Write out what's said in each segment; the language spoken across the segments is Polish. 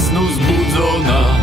snu zbudzona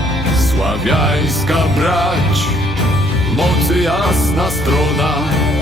Sławiańska brać. Mocy jasna strona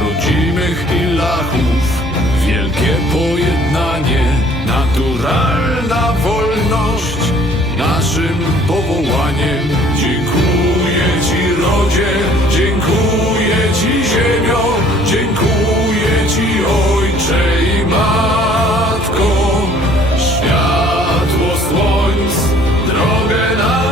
Rodzimych i lachów Wielkie pojednanie Naturalna wolność. Naszym powołaniem Dziękuję.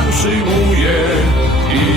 Pan przyjmuje i